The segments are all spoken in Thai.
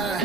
yeah.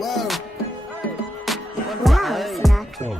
Whoa. Wow, Sinatra.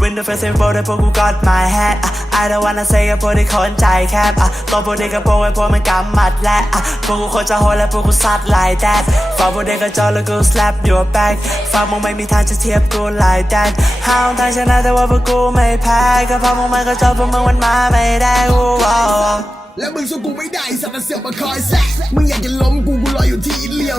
When the first time for the พวกกู got my hat อะ I don't wanna say กับพวกที่คนใจแคบอะตัวพวกเด็กกับพวกไอ้พวกมันกำหมัดและอะพวกกูโคตรจะโหดและพวกกูซัด like that ฝากพวกเด็กกับจอแล้วกู slap your back ฝากมึงไม่มีทางจะเทียบกู like that ห้าวทางชนะแต่ว่าพวกกูไม่แพ้ก็เพราะมึงมันก็จอพวกมึงมันมาไม่ได้กูว้าว แล้วมึงสู้กูไม่ได้สัตว์เสือกมาคอยแซะมึงอยากจะล้มกูกูรออยู่ที่เลี้ยว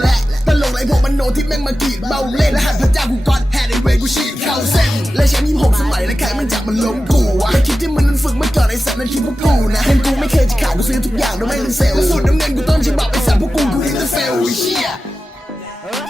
แหละตลกไรพวกมันโนที่แม่งมากรีดเบาเล่นและหันพระเจ้ากูกอดแฮดไอเวกูฉีดเข้าเส้นและแชมป์ยี่หกสมัยและใครมันจับมันล้มกูวะและคิดที่มันนั้นฝึกมาก่อนไอสัตว์นั้นคิดพวกกูนะเงินกูไม่เคยจะขาดกูซื้อทุกอย่างโดยไม่ลืมเซลล์สูตรน้ำเงินกูต้นฉบับไอสัตว์พวกกูกูอินเตอร์เฟลไอ้เชี่ย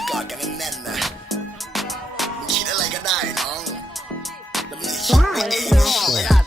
กอดกันแน่นๆนะมึงคิดอะไรก็ได้น้องแต่มึงคิดไปเอง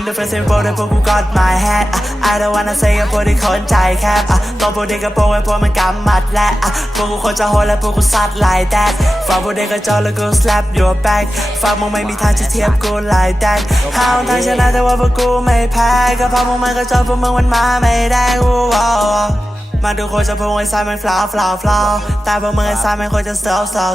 in the first time for the พวกกู got my hat อะ I don't wanna say กับพวกที่คนใจแคบอะตัวพวกเด็กกับพวกไอ้พวกมันกำหมัดและอะพวกกูโคตรจะโหดและพวกกูซัดลายแดดฝากพวกเด็กกับจอแล้วกู slap your back ฝากมึงไม่มีทางจะเทียบกูลายแดดห้าวทางชนะแต่ว่าพวกกูไม่แพ้ก็เพราะมึงมันก็จอพวกมึงมันมาไม่ได้กู มาดูคนจะพงไอ้สายมันฟลาวฟลาวฟลาวแต่พวกมึงไอ้สายมันควรจะ slow slow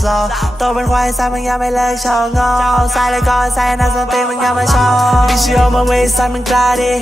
slow โตเป็นควายไอ้สายมึงยังไม่เลิกโชว์งอสายเลยก็สายน่าสนตีมึงยังไม่ชอบบิชิโอมาเวสายมึงกล้าดิ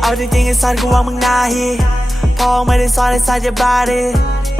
เอาจริงๆไอ้สายกูว่ามึงน่าฮีพอไม่ได้สอนไอ้สายจะบ้าดิ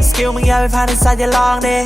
สกิลมึงอย่าไปพาดไอ้สายจะลองดิ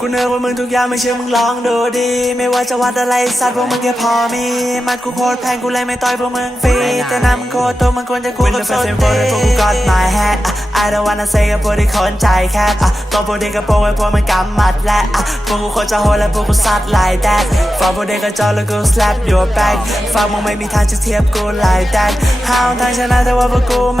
กูเนื้อว่ามึงทุกอย่างไม่เชื่อมึงลองดูดิไม่ว่าจะวัดอะไรสัตว์พวกมึงแค่พอมีมันกูโคตรแพงกูเลยไม่ต่อยพวกมึงฟรีแต่น้ำมึงโคตรโตมึงควรจะคู่กับโซนเต้พวกกู got my hat อะ I don't wanna say กับพวกที่คนใจแคบอะตัวพวกเด็กกับพวกไอ้พวกมันกำหมัดและอะพวกกูโคตรจะโหดและพวกกูซัดลายแดกฝากพวกเด็กกับจอแล้วกู slap your back ฝากมึงไม่มีทางจะเทียบกูลายแดกห้าวทางชนะแต่ว่าพวกกูไ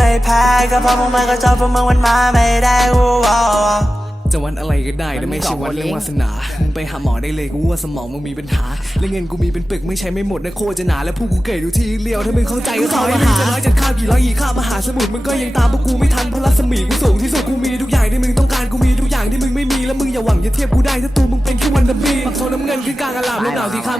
ม่แพ้ก็เพราะมึงมันก็จอพวกมึงมันมาไม่ได้กูว้าว จะวันอะไรก็ได้แต่ไม่ใช่วันเรื่องวาสนามึงไปหาหมอได้เลยกูว่าสมองมึงมีปัญหาและเงินกูมีเป็นปึกไม่ใช้ไม่หมดนะโคตรจะหนาและผู้กูเก่อยู่ที่เลียวถ้ามึงเข้าใจก็เข้ามาหาจะน้อยจะข้าวกี่ร้อยกี่ข้าวมหาสมุทรมึงก็ยังตามพวกกูไม่ทันเพราะรัศมีกูสูงที่สุดกูมีทุกอย่างที่มึงต้องการกูมีทุกอย่างที่มึงไม่มีแล้วมึงอย่าหวังจะเทียบกูได้ถ้าตัวมึงเป็นแค่วันดับบีปักโซน้ำเงินขึ้นกลางอลามลมหนาวที่ข้าม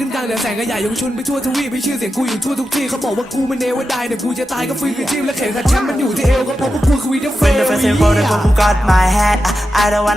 ขึ้นกลางเดือดแสงกระใหญ่ยงชุนไปทั่วทวีปไม่ชื่อเสียงกูอยู่ทั่วทุกที่เขาบอกว่ากูมันเนวดายแต่กูจะตายก็ฟรีคือชีพและเข็มขัดแชมป์มันอยู่ที่เอวก็เพราะพวกกูคือวีดเฟ When the first time for the พวกกู got my hat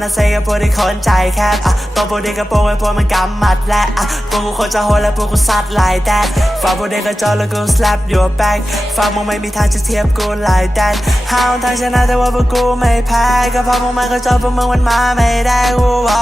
อะ I don't wanna say กับพวกที่คนใจแคบอะตัวพวกเด็กกับพวกไอ้พวกมันกำหมัดและอะพวกกูโคตรจะโหดและพวกกูซัด like that ฝากพวกเด็กกับจอแล้วกู slap your back ฝากมึงไม่มีทางจะเทียบกู like that ห้าวทางชนะแต่ว่าพวกกูไม่แพ้ก็เพราะมึงมันก็จอพวกมึงมันมาไม่ได้กูว้า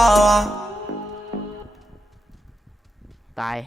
ตาย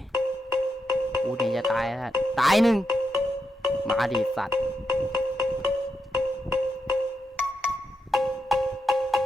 กูเนี่ยจะตายแล้วตายหนึ่งมาดิสัตว์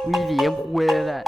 วีเหลียมคุยเลยแหละ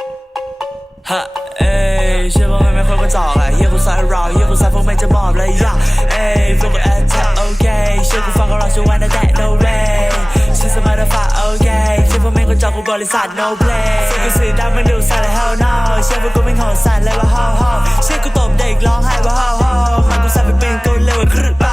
ฮะเอ้ยเชื่อว่าไม่ไม่ค่อยกระจอกอะเฮียกูใส่เราเฮียกูใส่พวกไม่จะมอบเลยย่าเอ้ยพวกกูแอทแทกโอเคเชื่อกูฟังก็รอช่วยวันแต่ no way ฉันสมาร์ทฟ้าโอเคเชื่อพวกไม่กระจอกกูบริษัท no play เชื่อกูสีดำมันดูสั่นเลย hell no เชื่อพวกกูไม่โหดสั่นเลยว่า how how เชื่อกูตบเด็กร้องไห้ว่า how how มันกูใส่ไปเป็นกูเลยว่าครึบบ้า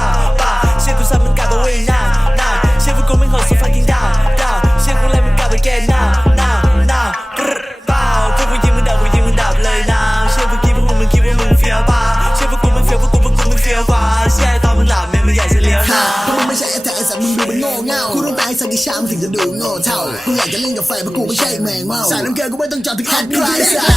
สักกี่ชามถึงจะดูโง่เท่ากูอยากจะเล่นกับไฟเพราะกูไม่ใช่แมงเม่าสายน้ำเกลือกูไม่ต้องจอดถึงแอดใครสัตว์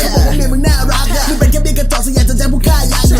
เขาบอกว่าเมียมึงน่ารักอะมึงเป็นแค่เบี้ยกระจอกสยามจะแจ้งผู้ฆ่ายักษ์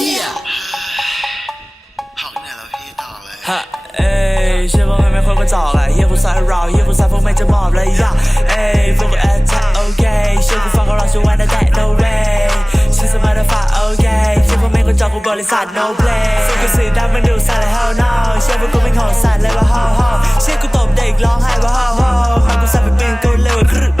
ฮียกูใส่เราเฮียพวกแม่จะมอบเลยย่าเอ้ยพวกกูแอทแทกโอเคเชื่อกูฟังก็รอช่วยวันแต่ no way ฉันสมาร์ทฟ้าโอเคเชื่อพวกไม่กระจองกูบริษัท no play เชื่อกูสีดำมันดูสั่นเลย hell no เชื่อพวกกูไม่โหดสั่นเลยว่า how how เชื่อกูตบเด็กร้องไห้ว่า how how มันกูใส่ไปเป็นกูเลยว่าครึบ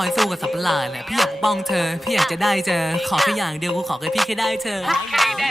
คอยอยสู้กับสัตว์ประหลาดเนี่ยพี่อยากปกป้องเธอ พี่อยากจะได้เจอ ขอแค่อย่างเดียวกูขอแค่พี่แค่ได้เธอ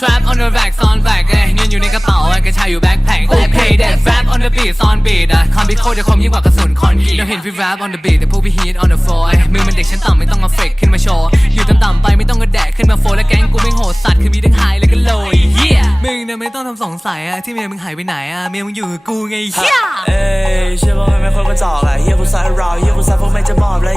Trap on the back ซ่อนแบกเอ้ยเงินอยู่ในกระเป๋าเอ้ยกระชายอยู่แบ็คแพ็คโอเคเด็ด Rap on the beat ซ่อนบีดอะคอมพิโคจะคมยิ่งกว่ากระสุนคอนกรีตเราเห็นพี่ rap on the beat แต่พวกพี่ hit on the floor เอ้ยมือมันเด็กฉันต่ำไม่ต้องมาเฟกขึ้นมาโชว์อยู่ต่ำๆไปไม่ต้องกระแดะขึ้นมาโฟและแก๊งกูไม่งโหดสัตว์คือมีทั้งไฮและก็โลย yeah มึงเนี่ยไม่ต้องทำสงสัยอะที่เมียมึงหายไปไหนอะเมียมึงอยู่กับกูไง yeah เอ้ยเชื่อว่าไม่เป็นคนกระจอกอะเฮียกูใส่เราเฮียกูใส่พวกไม่งจะมอบเลย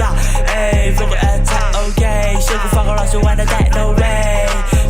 ย่าเอ้ยพวกกูแอทแทกโอเคเชื่อกูฟังก็เราจะวันแต่ no way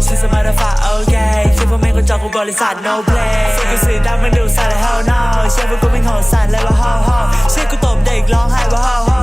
ชื่อสมาร์ทฟ้าโอเคเชื่อพวกไม่งกระจอกกูบริษัท no play พวกกูสีดำมันดูสั่นเลย hell no เชื่อพวกกูไม่งโหดสั่นเลยว่า how how เชื่อกูตบเด็กร้องไห้ว่า how how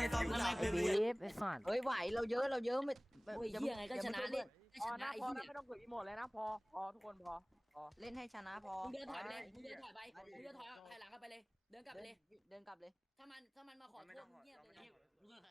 าเชื่อตอนมันหลับไอ้เลยบีฟไอ้สัตว์เฮ้ยไหวเราเยอะเราเยอะไม่โอ้ยอย่าเฮียไงก็ชนะเล่นก็ชนะไอ้เฮียไม่ต้องกดอีโมดเลยนะพอพอทุกคนพอพอเล่นให้ชนะพอมึงเดินถอยไปเลยมึงเดินถอยไปมึงเดินถอยถอยหลังกลับไปเลย เดินกลับไปเลย เดินกลับเลย ถ้ามันถ้ามันมาขอโทษมึงเงียบเลยนะ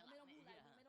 ไม่ต้องพูดอะไรไม่ต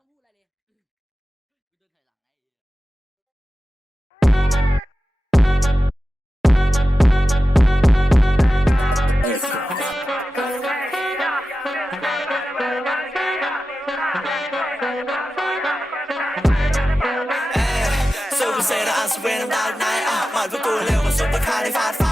้อง ในฟาดไฟ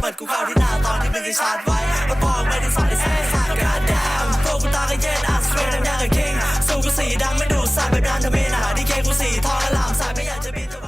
เปิดกูเข้าที่หน้าตอนที่มึงยังชาร์จไว้แล้วพอไม่ได้ฝันได้สงสายการแดมพวกกูตาก็เย็นอัสเวนน้ำยากับคิงสู้กูสีดำไม่ดูสายไปด้านทมินอะดีเคกูสีทองและหลามสายไม่อยากจะบินจะ